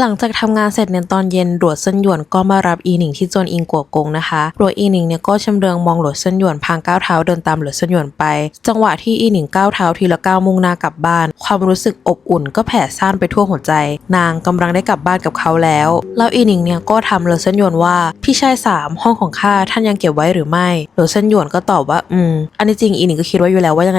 หลังจากทำงานเสร็จในตอนเย็นหลวดเซินหยวนก็มารับอีหนิงที่จวนอิงกัวกงนะคะหลวดอีหนิงเนี่ยก็ชำเลืองมองหลวดเซินหยวนพางก้าวเท้าเดินตามหลวดเซินหยวนไป จังหวะที่อีหนิงก้าวเท้าทีละก้าวมุ่งหน้ากลับบ้าน ความรู้สึกอบอุ่นก็แผ่ซ่านไปทั่วหัวใจ นางกำลังได้กลับบ้านกับเขาแล้วแล้วอีหนิงเนี่ยก็ถามหลวดเซินหยวนว่าพี่ชายสามห้องของข้าท่านยังเก็บไว้หรือไม่หลวดเซินหยวนก็ตอบว่าอืมอันนี้จริงอีหนิงก็คิดไว้อยู่แล้วว่ายังไ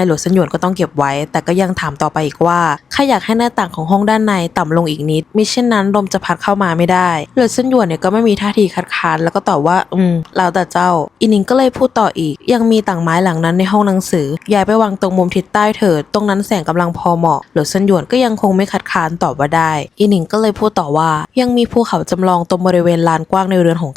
งหลวดเซินหยวนก็ต้องเก็บไว้ แต่ก็ยังถามต่อไปอีกว่าข้าอยากให้หน้าต่างของห้องด้านในต่ำลงอีกนิดมิเช่นนั้นลมจะพัดเข้ามาไม่ได้หลวดเซินหยวนเนี่ยก็ไม่มีท่าทีคัดค้านแล้วก็ตอบว่า อืมแล้วแต่เจ้าอีนิงก็เลยพูดต่ออีก ยังมีต่างไม้หลังนั้นในห้องหนังสือย้ายไปวางตรงมุมทิศใต้เถิดตรงนั้นแสงกำลังพอเหมาะหลวดเซินหยวนก็ยังคงไม่คัดค้านตอบว่าได้อีนิงก็เลยพูดต่อว่า ยังมีภูเขาจำลองตรงบริเวณลานกว้างในเรือนของ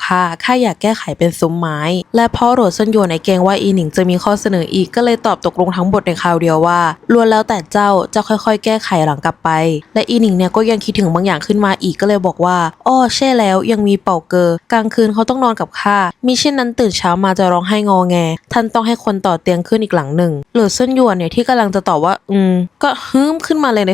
ข้าข้าอยากแก้ไขเป็นซุ้มไม้ และเพราะหลวดเซินหยวนในเกรงว่าอีนิงจะมีข้อเสนออีกก็เลยตอบตกลงทั้งหมดในคราวเดียวว่าล้วนแล้วแต่เจ้าจะค่อยๆ แก้ไขหลังกลับไป และอีนิงเนี่ยก็ยังคิดถึงบางอย่างขึ้นมาอีกก็เลยบอกว่า อ้อใช่แล้วยังมีเป่าเกอกลางคืนเขาต้องนอนกับข้ามิเช่นนั้นตื่นเช้ามาจะร้องไห้งอแง ท่านต้องให้คนต่อเตียงขึ้นอีกหลังหนึ่งหรือเส้นยวนเนี่ยที่กำลังจะตอบว่า อืม ก็ฮึมขึ้นมาเลยใน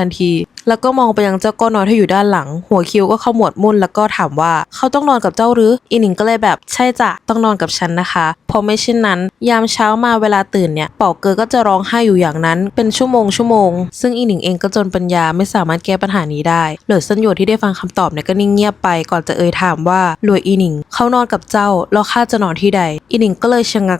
ทันที แล้วก็มองไปยังเจ้าก้อนน้อยที่อยู่ด้านหลัง หัวคิ้วก็ขมวดมุ่นแล้วก็ถามว่าเขาต้องนอนกับเจ้าหรือ อีหนิงก็เลยแบบใช่จ้ะต้องนอนกับฉันนะคะเพราะไม่เช่นนั้น ยามเช้ามาเวลาตื่นเนี่ยเป่าเกอก็จะร้องไห้อยู่อย่างนั้น เป็นชั่วโมงชั่วโมง ซึ่งอีหนิงเองก็จนปัญญาไม่สามารถแก้ปัญหานี้ได้ เหลือเส้นยวนที่ได้ฟังคำตอบเนี่ยก็นิ่งเงียบไปก่อนจะเอ่ยถามว่าหลวยอีหนิงเขานอนกับเจ้าแล้วข้าจะนอนที่ใด อีหนิงก็เลยชะงั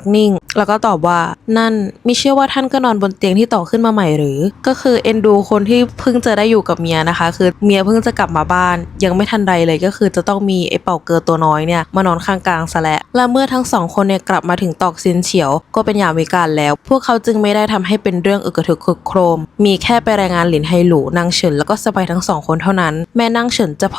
กนิ่ง แล้วก็ตอบว่านั่นมิเชื่อว่าท่านก็นอนบนเตียงที่ต่อขึ้นมาใหม่หรือ ก็คือเอ็นดูคนที่เพิ่งจะได้อยู่กับเมียนะคะ คือเมียเพิ่งจะกลับมาบ้าน ยังไม่ทันใดเลยก็คือจะต้องมีไอ้เป่าเกอตัวน้อยเนี่ยมานอนข้างกลางซะแล และเมื่อทั้งสองคนเนี่ยกลับมาถึงตอกซินเฉียว ก็เป็นยามวิกาลแล้ว พวกเขาจึงไม่ได้ทำให้เป็นเรื่องอึกระทึกคึกโครม มีแค่ไปรายงานหลินไฮหลูนางเฉินแล้วก็สบายทั้งสองคนเท่านั้น แม่นางเฉินจะพ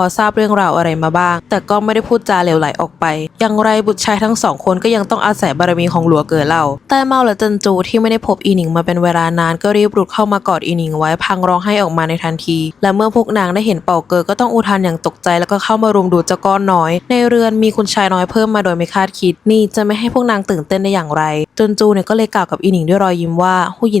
อทราบเรื่องราวอะไรมาบ้าง แต่ก็ไม่ได้พูดจาเลวไหลออกไป อย่างไรบุตรชายทั้งสองคนก็ยังต้องอาศัยบารมีของหลัวเก๋อเล่า แต่เมาและจันจูที่ไม่ได้พบอีหนิงมาเป็นเวลานานก็รีบรุดเข้ามากอดอีหนิงไว้พังร้องไห้ออกมาในทันที และเมื่อพวกนางได้เห็นเป่าเกอก็ต้องอุทานอย่างตกใจแล้วก็เข้ามารุมดูเจ้าก้อนน้อย ในเรือนมีคุณชายน้อยเพิ่มมาโดยไม่คาดคิดนี่จะไม่ให้พวกนางตื่นเต้นได้อย่างไร จนจูเนี่ยก็เลยกล่าวกับอีหนิงด้วยรอยยิ้มว่าหูหยิ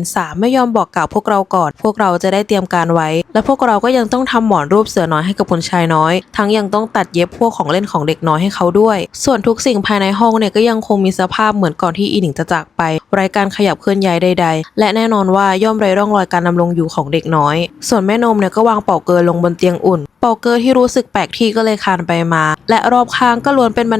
นสามไม่ยอมบอกกล่าวพวกเราก่อน พวกเราจะได้เตรียมการไว้ และพวกเราก็ยังต้องทำหมอนรูปเสือน้อยให้กับคุณชายน้อย ทั้งยังต้องตัดเย็บพวกของเล่นของเด็กน้อยให้เขาด้วย ส่วนทุกสิ่งภายในห้องเนี่ยก็ยังคงมีสภาพเหมือนก่อนที่อีหนิงจะจากไปไร้การขยับเคลื่อนย้ายใด ๆ และแน่นอนว่าย่อมไร้ร่องรอยการดำรงอยู่ของเด็กน้อย ส่วนแม่นมเนี่ยก็วางเป่าเกลือลงบนเตียงอุ่น ป่าเกอร์ที่รู้สึกแปลกที่ก็เลยคานไปมา และรอบข้างก็ล้วนเป็นบร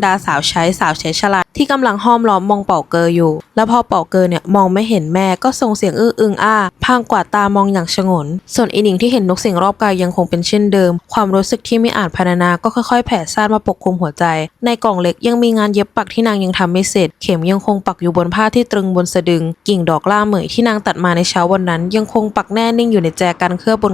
รดาสาวใช้สาวใช้ฉลาดที่กำลังห้อมล้อมมองเป่าเกอร์อยู่ แล้วพอเป่าเกอร์เนี่ยมองไม่เห็นแม่ก็ส่งเสียงอื้ออึงอ้าพางกวาดตามองอย่างชงน ส่วนอีหนิงที่เห็นนกสิ่งรอบกายยังคงเป็นเช่นเดิม ความรู้สึกที่ไม่อาจพรรณนาก็ค่อยๆ แผ่ซ่านมาปกคลุมหัวใจ ในกล่องเล็กยังมีงานเย็บปักที่นางยังทำไม่เสร็จ เข็มยังคงปักอยู่บนผ้าที่ตรึงบนสะดึง กิ่งดอกล่าเหมยที่นางตัดมาในเช้าวันนั้น ยังคงปักแน่นิ่งอยู่ในแจกันเคลือบบน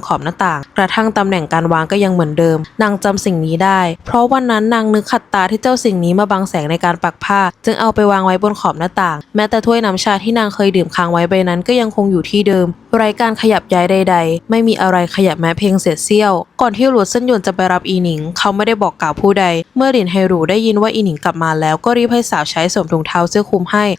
ขอบหน้าต่าง กระทั่งตำแหน่งการวางก็ยังเหมือนเดิม นางจำสิ่งนี้ได้ เพราะวันนั้นนางนึกขัดตาที่เจ้าสิ่งนี้มาบังแสงในการปักผ้า จึงเอาไปวางไว้บนขอบหน้าต่าง แม้แต่ถ้วยน้ำชาที่นางเคยดื่มค้างไว้ใบนั้นก็ยังคงอยู่ที่เดิมไร้การขยับย้ายใด ๆ ไม่มีอะไรขยับแม้เพียงเศษเสี้ยว ก่อนที่หลวดเส้นหยวนจะไปรับอีหนิง เขาไม่ได้บอกกล่าวผู้ใด เมื่อหลินไฮรูได้ยินว่าอีหนิงกลับมาแล้วก็รีบให้สาวใช้สวมถุงเท้าเสื้อคลุมให้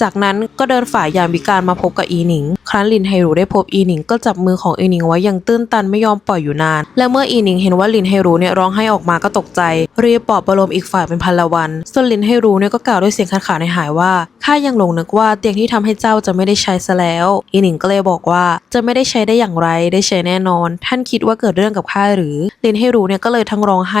จากนั้นก็เดินฝ่ายยามวิการมาพบกับอีหนิง ครั้นลินไฮรูได้พบอีหนิงก็จับมือของอีหนิงไว้อย่างตื้นตันไม่ยอมปล่อยอยู่นาน และเมื่ออีหนิงเห็นว่าลินไฮรูเนี่ยร้องไห้ออกมาก็ตกใจ รีบปลอบประโลมอีกฝ่ายเป็นพันละวัน ส่วนลินไฮรูเนี่ยก็กล่าวด้วยเสียงขาดขาดในหายว่าข้ายังหลงนึกว่าเตียงที่ทำให้เจ้าจะไม่ได้ใช้ซะแล้ว อีหนิงก็เลยบอกว่าจะไม่ได้ใช้ได้อย่างไรได้ใช้แน่นอน ท่านคิดว่าเกิดเรื่องกับข้าหรือลินไฮรูเนี่ยก็เลยทั้งร้องไห้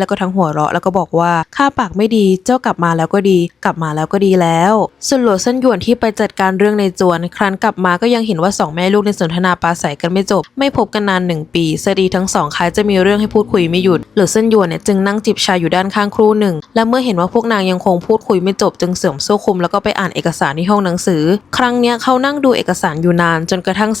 แล้วก็ทั้งหัวเราะแล้วก็บอกว่าข้าปากไม่ดีเจ้ากลับมาแล้วก็ดี กลับมาแล้วก็ดีแล้วส่วนหลวงเส้นหยวนที่ไปจัดการเรื่องในจวน ครั้นกลับมาก็ยังเห็นว่าสองแม่ลูกในสนทนาปราศัยกันไม่จบ ไม่พบกันนานหนึ่งปีสดีทั้งสองคล้ายจะมีเรื่องให้พูดคุยไม่หยุดหรือเส้นยวนเนี่ยจึงนั่งจิบชาอยู่ด้านข้างครู่หนึ่ง และเมื่อเห็นว่าพวกนางยังคงพูดคุยไม่จบจึงเสื่อมโซ่คุมแล้วก็ไปอ่านเอกสารที่ห้องหนังสือ ครั้งเนี้ยเขานั่งดูเอกสารอยู่นาน จนกระทั่งแ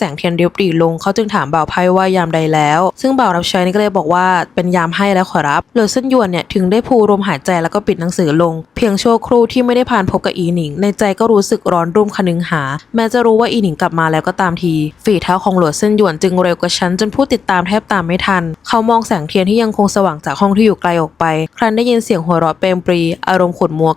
สงเทียนเรียบรีลงเขาจึงถามบ่าวไพ่ว่ายามใดแล้ว ซึ่งบ่าวรับใช้นี่ก็เลยบอกว่าเป็นยามให้แล้วขอรับเหลือเส้นยวนเนี่ยถึงได้พูลมหายใจแล้วก็ปิดหนังสือลง เพียงชั่วครู่ที่ไม่ได้ผ่านพบกับอีหนิง ในใจก็รู้สึกร้อนรุ่มคนึงหา แม้จะรู้ว่าอีหนิงกลับมาแล้วก็ตามที ฝีเท้าของหลวดเส้นหยวนจึงเร็วกว่าฉันจนผู้ติดตามแทบตามไม่ทัน เขามองแสงเทียนที่ยังคงสว่างจากห้องที่อยู่ไกลออกไป ครั้นได้ยินเสียงหัวเราะเปรมปรี อารมณ์ขุ่นมัว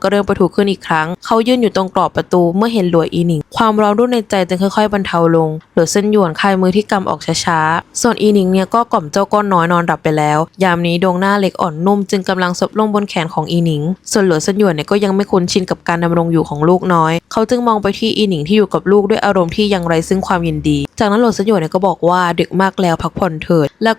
ก็เริ่มประทุขึ้นอีกครั้ง เขายืนอยู่ตรงกรอบประตูเมื่อเห็นหลวดอีหนิงความร้อนรุ่นในใจจึงค่อยๆบรรเทาลงเหลือเส้นหยวนคลายมือที่กำออกช้าๆ ส่วนอีนิงเนี่ยก็กล่อมเจ้าก้อนน้อยนอนหลับไปแล้ว ยามนี้ดวงหน้าเล็กอ่อนนุ่มจึงกำลังซบลงบนแขนของอีนิง ส่วนเหลือเส้นหยวนเนี่ยก็ยังไม่คุ้นชินกับการดำรงอยู่ของลูกน้อย เขาจึงมองไปที่อีนิงที่อยู่กับลูกด้วยอารมณ์ที่ยังไร้ซึ่งความยินดีจากนั้นหลวงเสนหยวนเนี่ยก็บอกว่าดึกมากแล้วพักผ่อนเถิด แล้ว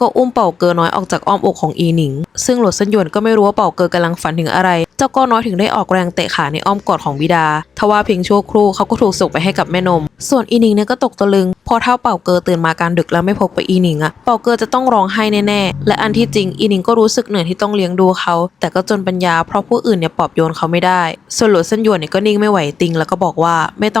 ก็อุ้มเป่าเกอน้อยออกจากอ้อมอกของอีหนิง ซึ่งหลวงเสนหยวนก็ไม่รู้ว่าเป่าเกอกำลังฝันถึงอะไร เจ้าก้อน้อยถึงได้ออกแรงเตะขาในอ้อมกอดของบิดา ทว่าเพียงชั่วครู่เขาก็ถูกส่งไปให้กับแม่นม ส่วนอีหนิงเนี่ยก็ตกตะลึง พอเท่าเป่าเกอตื่นมากลางดึกแล้วไม่พบไปอีหนิงอะเป่าเกอจะต้องร้องไห้แน่ๆ และอันที่จริงอีหนิงก็รู้สึกเหนื่อยที่ต้องเลี้ยงดูเขา แต่ก็จนปัญญาเพราะผู้อื่นเนี่ยปลอบโยนเขาไม่ได้ส่วนหลวเส้นหยวนเนี่ยก็นิ่งไม่ไหวติงแล้วก็บอกว่าไม่ต้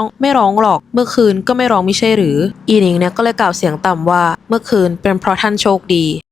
องไม่ร้องหรอก เมื่อคืนก็ไม่ร้องไม่ใช่หรือ อีหนิงเนี่ยก็เลยกล่าวเสียงต่ำว่า เมื่อคืนเป็นเพราะท่านโชคดี